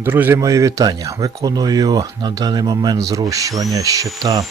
Друзі, мої вітання. Виконую на даний момент зрощування щита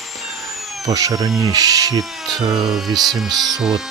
по ширині щит е, 800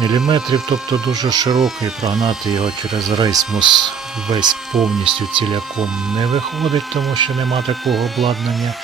мм, тобто дуже широкий. Прогнати його через рейсмус весь повністю ціляком не виходить, тому що нема такого обладнання.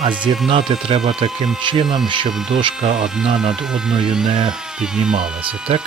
А з'єднати треба таким чином, щоб дошка одна над одною не піднімалася. Так?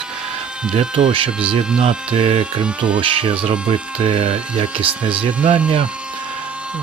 Для того, щоб з'єднати, крім того, ще зробити якісне з'єднання е,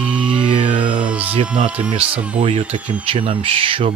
і з'єднати між собою таким чином, щоб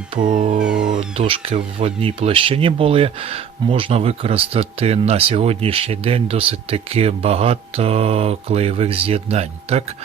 дошки в одній площині були, можна використати на сьогоднішній день досить таки багато клеєвих з'єднань. Так?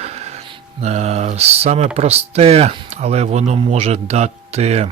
Е, Саме просте, але воно може дати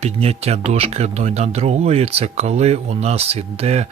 підняття дошки одної над другою, це коли у нас іде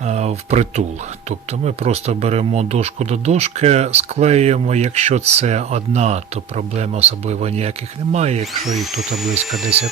е, впритул. Тобто ми просто беремо дошку до дошки, склеюємо. Якщо це одна, то проблем особливо ніяких немає. Якщо їх тут близько 10,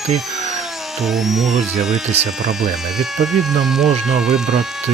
то можуть з'явитися проблеми. Відповідно, можна вибрати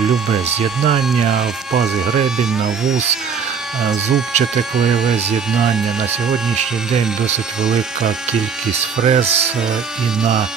любе з'єднання в пази гребінь, на вуз, е, зубчате клеєве з'єднання. На сьогоднішній день досить велика кількість фрез е, і на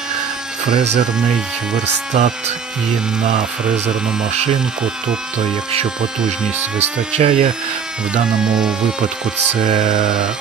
фрезерний верстат, і на фрезерну машинку. Тобто, якщо потужність вистачає, в даному випадку це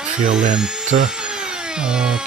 фіолент е,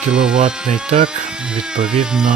кіловатний, так, відповідно,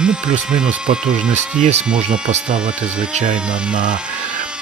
ну, плюс-мінус потужність є, можна поставити, звичайно, на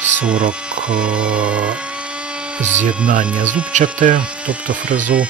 40 е, з'єднання зубчате, тобто фрезу.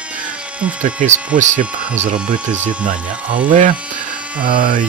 Ну, в такий спосіб зробити з'єднання. Але е,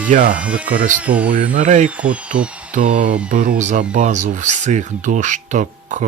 я використовую на рейку, тобто беру за базу всіх дошток е,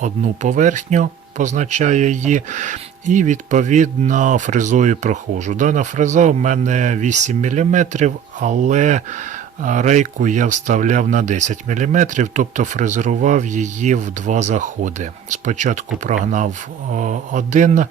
одну поверхню, позначаю її, і відповідно фрезою проходжу. Дана фреза в мене 8 мм, але а рейку я вставляв на 10 мм, тобто фрезерував її в два заходи. Спочатку прогнав один е,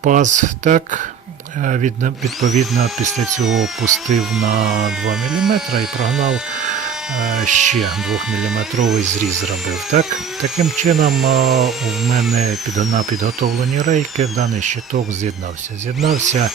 паз, так, е, відповідно, після цього опустив на 2 мм і прогнав е, ще 2-мм зріз зробив. Так? Таким чином, в мене на підготовлені рейки даний щиток з'єднався. З'єднався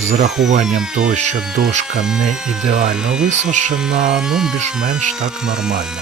з урахуванням того, що дошка не ідеально висушена, ну більш-менш так нормально.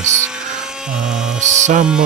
Ось. Сам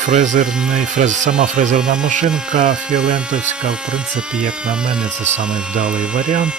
фрезерний, фрез, сама фрезерна машинка фіолентовська, в принципі, як на мене, це саме вдалий варіант.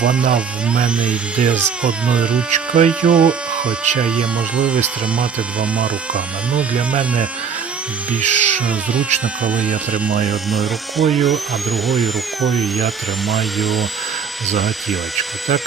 Вона в мене йде з одною ручкою, хоча є можливість тримати двома руками. Ну, Для мене більш зручно, коли я тримаю одною рукою, а другою рукою я тримаю заготілочку. Так?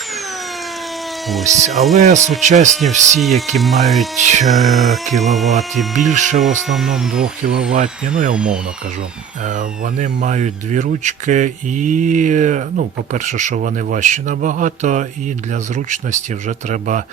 Ось, але сучасні всі, які мають е, кіловат і більше, в основному 2 кВт, ну я умовно кажу, е, вони мають дві ручки і, ну, по-перше, що вони важчі набагато, і для зручності вже треба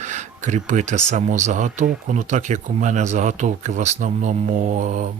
кріпити саму заготовку. Ну, так як у мене заготовки в основному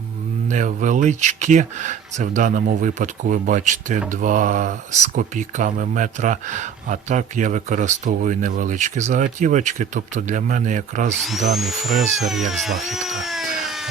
невеличкі, це в даному випадку ви бачите 2 з копійками метра, а так я використовую невеличкі заготівочки, тобто для мене якраз даний фрезер як знахідка.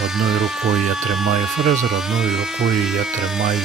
Одною рукою я тримаю фрезер, одною рукою я тримаю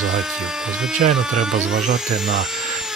заготівку. Звичайно, треба зважати на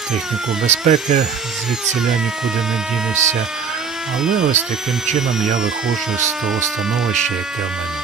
техніку безпеки, звідсіля нікуди не дінуся. Але ось таким чином я виходжу з того становища, яке в мене.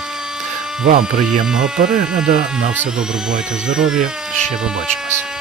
Вам приємного перегляду, на все добре, бувайте здорові, ще побачимося.